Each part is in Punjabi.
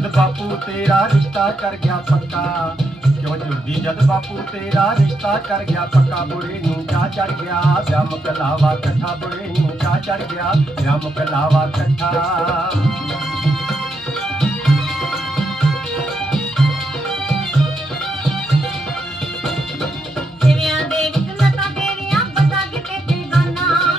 ਜਦ ਬਾਪੂ ਤੇਰਾ ਰਿਸ਼ਤਾ ਕਰ ਗਿਆ ਪੱਕਾ। ਕਿਉਂ ਚੁਰਦੀ ਜਦ ਬਾਪੂ ਤੇਰਾ ਰਿਸ਼ਤਾ ਕਰ ਗਿਆ ਪੱਕਾ? ਬੁੜੇ ਨੂੰ ਚਾ ਚੜ ਗਿਆ? ਵਿਆਹ ਮਕਲਾਵਾ ਇਕੱਠਾ, ਬੁੜੇ ਨੂੰ ਚਾ ਚੜ ਗਿਆ? ਜਮ ਕਲਾਵਾ ਇਕੱਠਾ।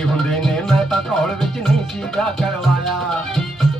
ਨਿੱਕੇ ਹੁੰਦੇ ਨੇ, ਮੈਂ ਤਾਂ ਘੋਲ ਵਿੱਚ ਨਹੀਂ ਸੀ ਜਾ ਕਰਵਾਇਆ।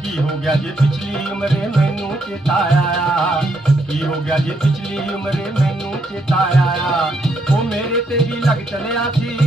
ਕੀ ਹੋ ਗਿਆ ਜੇ ਪਿਛਲੀ ਉਮਰੇ ਮੈਨੂੰ ਚੇਤਾ ਆਇਆ? ਕੀ ਹੋ ਗਿਆ ਜੇ ਪਿਛਲੀ ਉਮਰੇ ਮੈਨੂੰ ਚੇਤਾ ਆਇਆ? ਉਹ ਮੇਰੇ ਤੇ ਵੀ ਲੱਗ ਚਲਿਆ ਸੀ।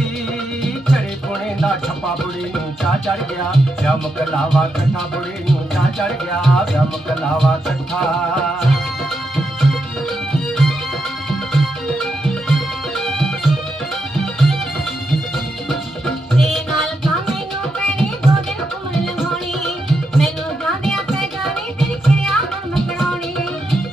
ਘੜੇ ਪੁਣੇ ਦਾ ਠੱਪਾ ਬੁੜੀ ਨੂੰ ਚਾ ਚੜ ਗਿਆ। ਵਿਆਹ ਮਕਲਾਵਾ ਇਕੱਠਾ ਬੁੜੀ ਨੂੰ ਚਾ ਚੜ ਗਿਆ। ਵਿਆਹ ਮਕਲਾਵਾ ਇਕੱਠਾ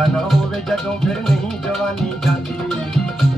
ਮੁੰਡਾ ਨਾ ਹੋਵੇ ਜਦੋਂ ਫਿਰ ਨਹੀਂ ਜਵਾਨੀ ਜਾਂਦੀ।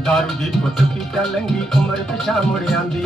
ਦਾਰੂ ਦੀ ਘੁੱਟ ਪੀਤਾ ਲੰਗੀ ਉਮਰ ਪਿਛਾ ਮੁੜ ਆਂਦੀ।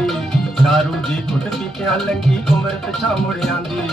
ਦਾਰੂ ਦੀ ਘੁੱਟ ਪੀਤਿਆਂ ਲੰਗੀ ਉਮਰ ਪਿਛਾ ਮੁੜ ਆਂਦੀ।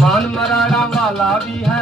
ਮਾਨ ਮਰਾੜਾ ਵਾਲਾ ਵੀ ਹੈ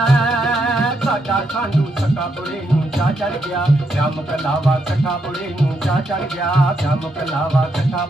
ਸਾਡਾ ਸਾਡੂ ਸਕਾ ਬੁੜੇ ਨੂੰ ਚਾ ਚੜ ਗਿਆ। ਸ਼ਾਮ ਕਲਾਵਾ ਕਠਾ ਬੁੜੇ ਨੂੰ ਚਾ ਚੜ ਗਿਆ। ਸ਼ਾਮ ਕਲਾਵਾ ਕਠਾ